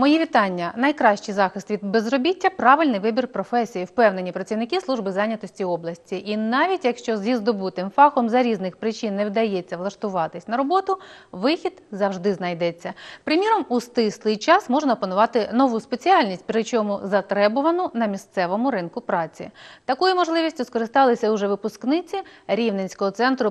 Мої вітання. Найкращий захист від безробіття правильний вибір професії, впевнені працівники служби зайнятості області. І навіть якщо зі здобутим фахом за різних причин не вдається влаштуватись на роботу, вихід завжди знайдеться. Приміром, у стислий час можна опанувати нову спеціальність, причому затребувану на місцевому ринку праці. Такою можливістю скористалися уже випускниці Рівненського центру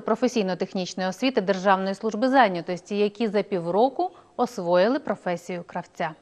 професійно-технічної освіти Державної служби зайнятості, які за півроку освоїли професію кравця.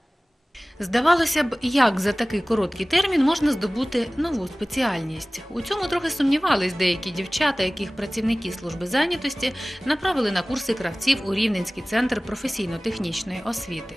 Здавалося б, як за такий короткий термін можна здобути нову спеціальність. У цьому трохи сумнівались деякі дівчата, яких працівники служби зайнятості направили на курси кравців у Рівненський центр професійно-технічної освіти.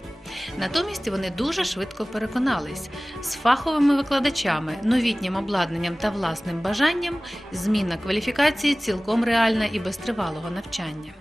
Натомість вони дуже швидко переконались з фаховими викладачами, новітнім обладнанням та власним бажанням зміна кваліфікації цілком реальна і без тривалого навчання.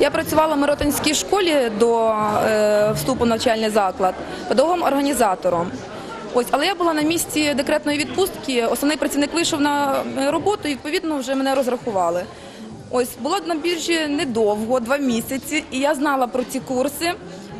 Я працювала в Миротинській школі до е, вступу в навчальний заклад педагогом організатором. Ось, але я була на місці декретної відпустки. Основний працівник вийшов на е, роботу і відповідно вже мене розрахували. Ось була на біржі недовго, два місяці, і я знала про ці курси.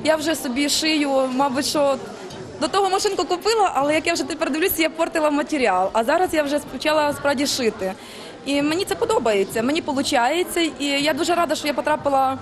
Я вже собі шию, мабуть, що до того машинку купила, але як я вже тепер дивлюся, я портила матеріал. А зараз я вже почала справді шити. І мені це подобається, мені виходить. І я дуже рада, що я потрапила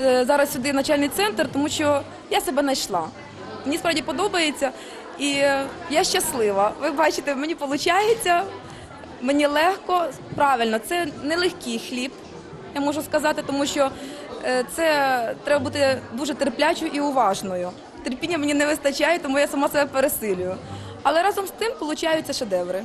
е, зараз сюди в начальний центр, тому що я себе знайшла. Мені справді подобається, і е, я щаслива. Ви бачите, мені виходить, мені легко, правильно, це нелегкий хліб, я можу сказати, тому що е, це треба бути дуже терплячою і уважною. Терпіння мені не вистачає, тому я сама себе пересилюю. Але разом з тим получаються шедеври.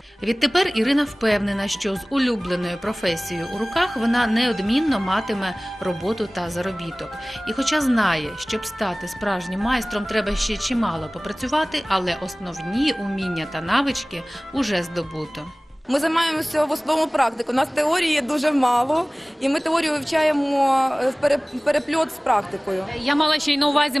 Відтепер Ірина впевнена, що з улюбленою професією у руках вона неодмінно матиме роботу та заробіток. І хоча знає, щоб стати справжнім майстром, треба ще чимало попрацювати, але основні уміння та навички уже здобуто. Ми займаємося в основному практикою. У нас теорії дуже мало, і ми теорію вивчаємо е, в перепльот з практикою. Я мала ще й на увазі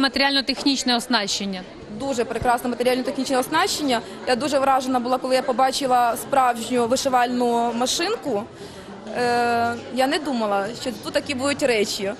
матеріально-технічне оснащення. Дуже прекрасне матеріально-технічне оснащення. Я дуже вражена була, коли я побачила справжню вишивальну машинку. Е, я не думала, що тут такі будуть речі.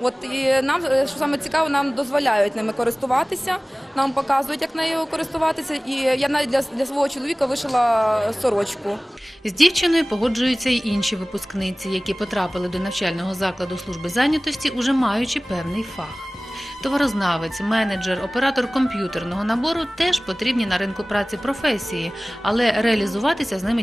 От і нам, е, що саме цікаво, нам дозволяють ними користуватися, нам показують, як нею користуватися. І я навіть для, для свого чоловіка вишила сорочку. З дівчиною погоджуються й інші випускниці, які потрапили до навчального закладу служби зайнятості, уже маючи певний фах. Товарознавець, менеджер, оператор комп'ютерного набору теж потрібні на ринку праці професії, але реалізуватися з ними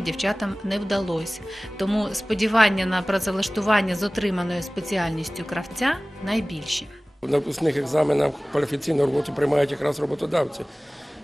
дівчатам не вдалося. Тому сподівання на працевлаштування з отриманою спеціальністю кравця найбільші. На випускних екзаменах кваліфікаційну роботу приймають якраз роботодавці.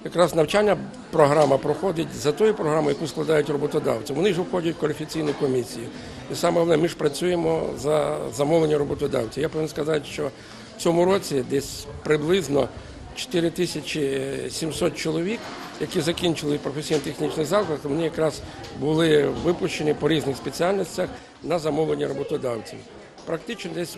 Якраз навчальна програма проходить за тою програмою, яку складають роботодавці. Вони ж входять в кваліфікаційну комісію. І саме головне, ми ж працюємо за замовлення роботодавців. Я повинен сказати, що в цьому році десь приблизно 4700 чоловік, які закінчили професійно-технічний заклад, вони якраз були випущені по різних спеціальностях на замовлення роботодавців. Практично десь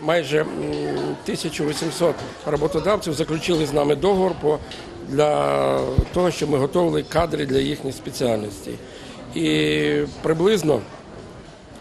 майже 1800 роботодавців заключили з нами договор по, для того, щоб ми готували кадри для їхніх спеціальностей. І приблизно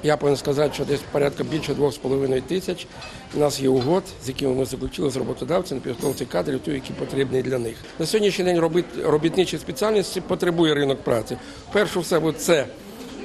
я повинен сказати, що десь порядка більше 2,5 тисяч у нас є угод, з якими ми заключили з роботодавцями на підготовці кадрів, ті, які потрібні для них. На сьогоднішній день робітничі спеціальності потребує ринок праці. Перше все це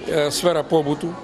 е, сфера побуту,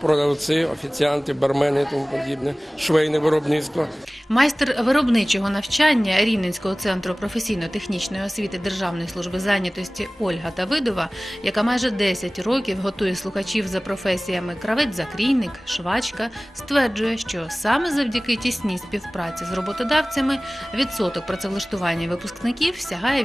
продавці, офіціанти, бармени і тому подібне, швейне виробництво. Майстер виробничого навчання Рівненського центру професійно-технічної освіти Державної служби зайнятості Ольга Давидова, яка майже 10 років готує слухачів за професіями кравець-закрійник, швачка, стверджує, що саме завдяки тісній співпраці з роботодавцями відсоток працевлаштування випускників сягає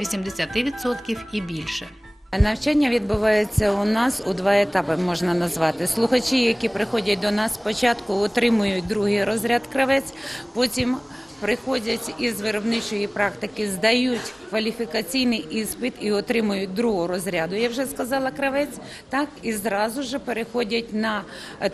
80% і більше. Навчання відбувається у нас у два етапи, можна назвати. Слухачі, які приходять до нас, спочатку отримують другий розряд кравець, потім приходять із виробничої практики, здають кваліфікаційний іспит і отримують другого розряду. Я вже сказала кравець, так і зразу ж переходять на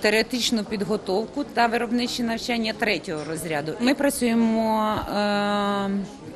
теоретичну підготовку та виробниче навчання третього розряду. Ми працюємо е,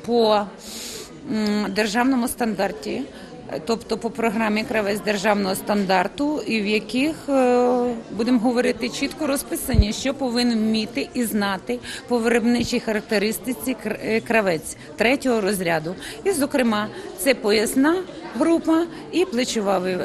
по державному стандарті. Тобто по програмі Кравець державного стандарту, і в яких е, будемо говорити чітко розписані, що повинен вміти і знати по виробничій характеристиці е, кравець третього розряду. І, зокрема, це поясна група і плечова е,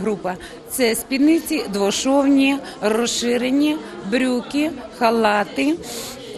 група. Це спідниці двошовні, розширені, брюки, халати,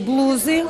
блузи.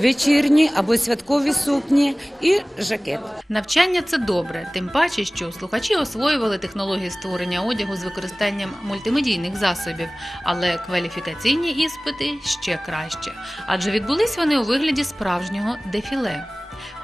Вечірні або святкові сукні і жакет. Навчання це добре, тим паче, що слухачі освоювали технології створення одягу з використанням мультимедійних засобів, але кваліфікаційні іспити ще краще, адже відбулись вони у вигляді справжнього дефіле.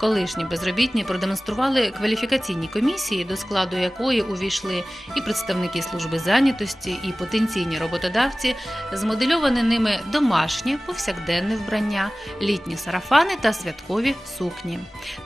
Колишні безробітні продемонстрували кваліфікаційні комісії, до складу якої увійшли і представники служби зайнятості, і потенційні роботодавці, змодельоване ними домашнє повсякденне вбрання, літні сарафани та святкові сукні.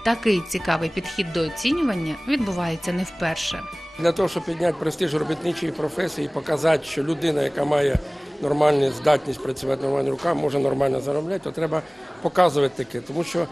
Такий цікавий підхід до оцінювання відбувається не вперше. Для того, щоб підняти престиж робітничої професії, показати, що людина, яка має нормальну здатність працювати нормальними руками, може нормально заробляти, то треба показувати таке. Тому що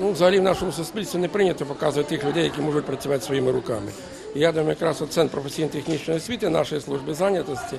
ну, взагалі в нашому суспільстві не прийнято показувати тих людей, які можуть працювати своїми руками. І я думаю, якраз от Центр професійно-технічної освіти нашої служби зайнятості,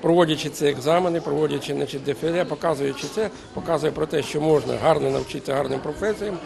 проводячи ці екзамени, проводячи значить, дефіле, показуючи це, показує про те, що можна гарно навчити гарним професіям,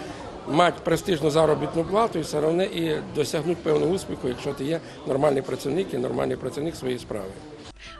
мати престижну заробітну плату і все одно і досягнути певного успіху, якщо ти є нормальний працівник і нормальний працівник своєї справи.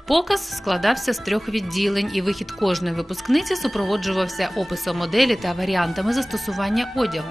Показ складався з трьох відділень, і вихід кожної випускниці супроводжувався описом моделі та варіантами застосування одягу.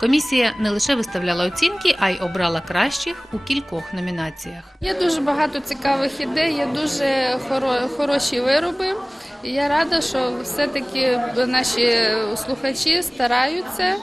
Комісія не лише виставляла оцінки, а й обрала кращих у кількох номінаціях. Є дуже багато цікавих ідей, є дуже хоро- хороші вироби. І я рада, що все-таки наші слухачі стараються.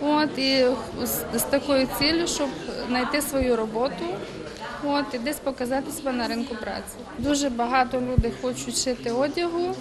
От і з такою ціллю, щоб знайти свою роботу. От і десь показати себе на ринку праці. Дуже багато людей хочуть шити одягу.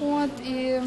От і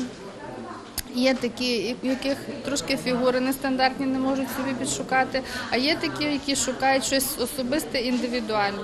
Є такі, у яких трошки фігури нестандартні, не можуть собі підшукати, а є такі, які шукають щось особисте, індивідуальне.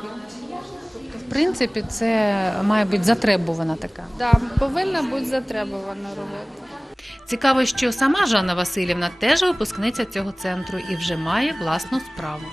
В принципі, це має бути затребувана така. Да, повинна бути затребувана робота. Цікаво, що сама Жанна Васильівна теж випускниця цього центру і вже має власну справу.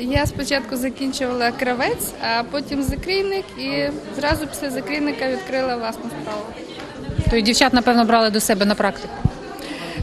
Я спочатку закінчувала кравець, а потім закрійник і зразу після закрійника відкрила власну справу. То й дівчат, напевно, брали до себе на практику.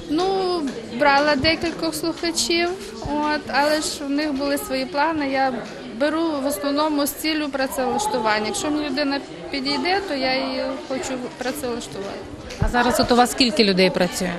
Ну, брала декількох слухачів, от, але ж у них були свої плани. Я беру в основному з ціллю працевлаштування. Якщо мені людина підійде, то я її хочу працевлаштувати. А зараз от у вас скільки людей працює?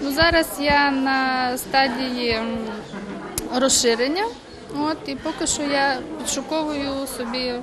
Ну, зараз я на стадії розширення, от, і поки що я підшуковую собі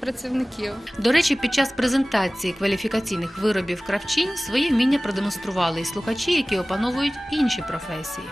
працівників. До речі, під час презентації кваліфікаційних виробів кравчинь свої вміння продемонстрували і слухачі, які опановують інші професії.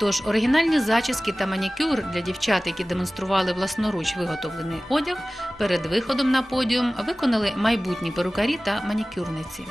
Тож оригінальні зачіски та манікюр для дівчат, які демонстрували власноруч виготовлений одяг, перед виходом на подіум виконали майбутні перукарі та манікюрниці.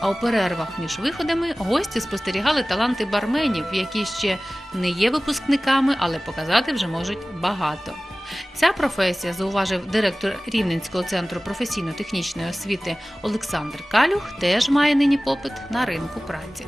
А у перервах між виходами гості спостерігали таланти барменів, які ще не є випускниками, але показати вже можуть багато. Ця професія, зауважив директор Рівненського центру професійно-технічної освіти Олександр Калюх, теж має нині попит на ринку праці.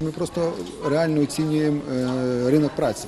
Ми просто реально оцінюємо е, ринок праці.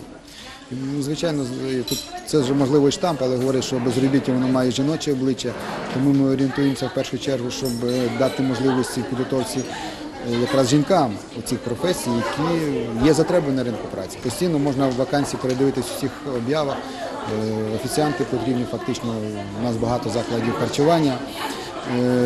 Ну, Звичайно, тут це вже можливо і штамп, але говорять, що безробіття воно має жіноче обличчя, тому ми орієнтуємося в першу чергу, щоб е, дати можливості підготовці е, якраз жінкам у цих професій, які є затреби на ринку праці. Постійно можна в вакансії передивитись у всіх об'явах. Е, Офіціанти потрібні, фактично у нас багато закладів харчування.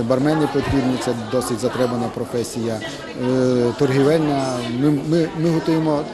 Бармени потрібні, це досить затребана професія. Торгівельна. Ми, ми, ми готуємо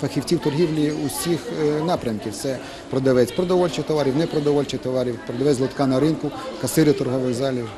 фахівців торгівлі усіх е, напрямків. Це продавець продовольчих товарів, непродовольчих товарів, продавець лотка на ринку, касири торгових залів.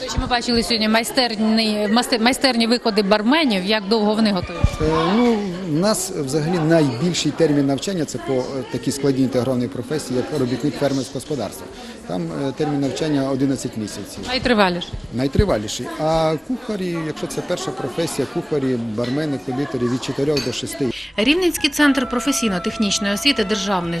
Речі, Ми бачили сьогодні майстерні, майстерні виходи барменів, як довго вони готують. Е, Ну, у нас взагалі найбільший термін навчання це по е, такій складній інтегрованій професії, як робітник фермерського господарства. Там е, термін навчання 11 місяців. Найтриваліше. Найтриваліший. А кухарі, якщо це перша професія, кухарі, бармени, кондитері від 4 до 6. Рівненський центр професійно-технічної освіти Державної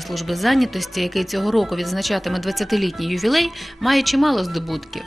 служби зайнятості, який цього року відзначатиме 20-літній ювілей, має чимало здобутків.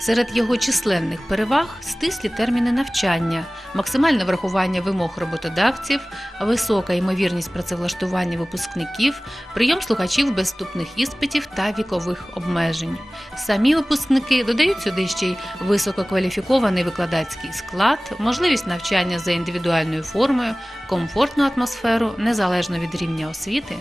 Серед його його численних переваг стислі терміни навчання, максимальне врахування вимог роботодавців, висока ймовірність працевлаштування випускників, прийом слухачів без вступних іспитів та вікових обмежень. Самі випускники додають сюди ще й висококваліфікований викладацький склад, можливість навчання за індивідуальною формою, комфортну атмосферу незалежно від рівня освіти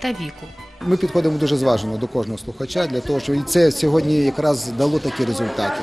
та віку. Ми підходимо дуже зважено до кожного слухача для того, щоб і це сьогодні якраз дало такі результати.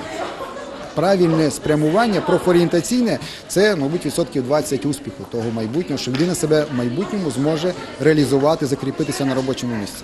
Правильне спрямування, профорієнтаційне це, мабуть, відсотків 20 успіху того майбутнього, що людина себе в майбутньому зможе реалізувати, закріпитися на робочому місці.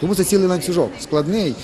Тому це цілий ланцюжок, складний,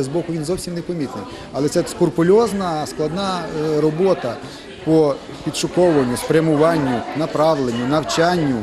з, боку він зовсім непомітний. Але це скрупульозна, складна е, робота по підшуковуванню, спрямуванню, направленню, навчанню,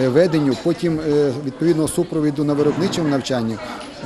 е, веденню, потім е, відповідного супровіду на виробничому навчанні,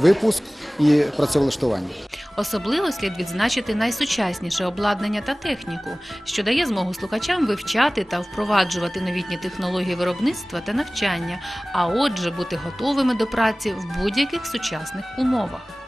випуск і працевлаштування. Особливо слід відзначити найсучасніше обладнання та техніку, що дає змогу слухачам вивчати та впроваджувати новітні технології виробництва та навчання, а отже, бути готовими до праці в будь-яких сучасних умовах.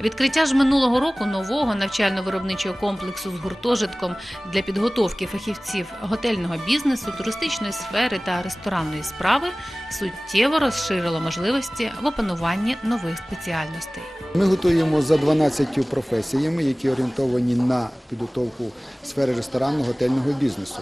Відкриття ж минулого року нового навчально-виробничого комплексу з гуртожитком для підготовки фахівців готельного бізнесу, туристичної сфери та ресторанної справи суттєво розширило можливості в опануванні нових спеціальностей. Ми готуємо за 12 професіями, які орієнтовані на підготовку сфери ресторанного готельного бізнесу.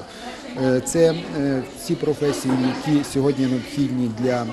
Е, Це е, ці професії, які сьогодні необхідні для е,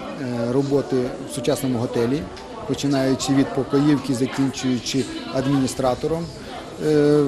роботи в сучасному готелі, починаючи від покоївки, закінчуючи адміністратором. Е,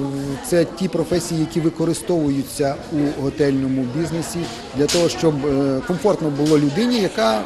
Це ті професії, які використовуються у готельному бізнесі для того, щоб е, комфортно було людині, яка е,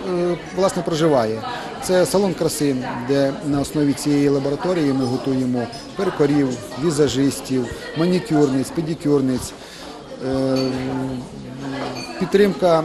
власне проживає. Це салон краси, де на основі цієї лабораторії ми готуємо перукарів, візажистів, манікюрниць, педикюрниць, підтримка.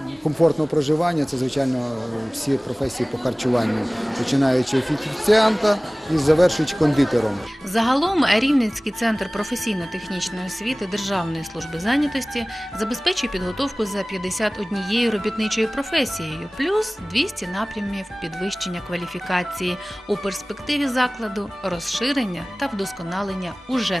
Комфортного проживання це звичайно всі професії по харчуванню, починаючи офіціанта і завершуючи кондитером. Загалом Рівненський центр професійно-технічної освіти Державної служби зайнятості забезпечує підготовку за 51 робітничою професією, плюс 200 напрямів підвищення кваліфікації у перспективі закладу, розширення та вдосконалення уже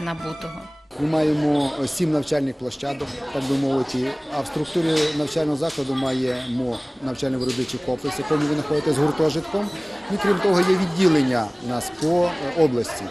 набутого. Ми маємо сім навчальних площадок, так би мовити. А в структурі навчального закладу маємо навчально-виробничий комплекс, в якому ви знаходитесь з гуртожитком. І крім того, є відділення нас по е, області.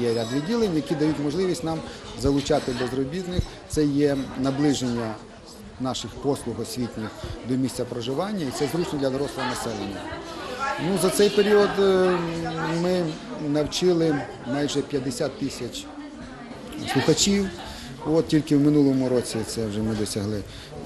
Е, Є ряд відділень, які дають можливість нам залучати безробітних. Це є наближення наших послуг освітніх до місця проживання, і це зручно для дорослого населення. Ну, за цей період е, ми навчили майже 50 тисяч слухачів. От тільки в минулому році це вже ми досягли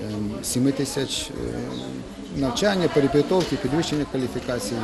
ем, 7 тисяч е, навчання, перепідготовки, підвищення кваліфікації.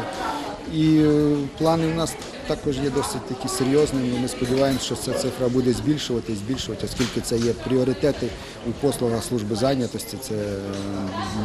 І е, плани у нас також є досить такі серйозними. Ми сподіваємося, що ця цифра буде збільшувати, збільшувати, оскільки це є пріоритети у послугах служби зайнятості. Це е,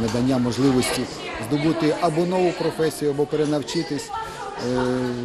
надання можливості здобути або нову професію, або перенавчитись,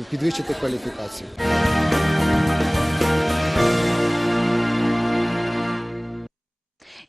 підвищити кваліфікацію.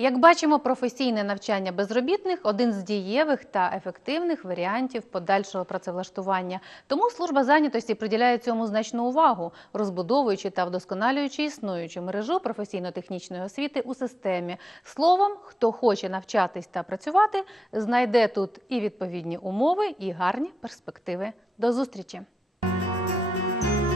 Як бачимо, професійне навчання безробітних один з дієвих та ефективних варіантів подальшого працевлаштування. Тому служба зайнятості приділяє цьому значну увагу, розбудовуючи та вдосконалюючи існуючу мережу професійно-технічної освіти у системі. Словом, хто хоче навчатись та працювати, знайде тут і відповідні умови, і гарні перспективи. До зустрічі!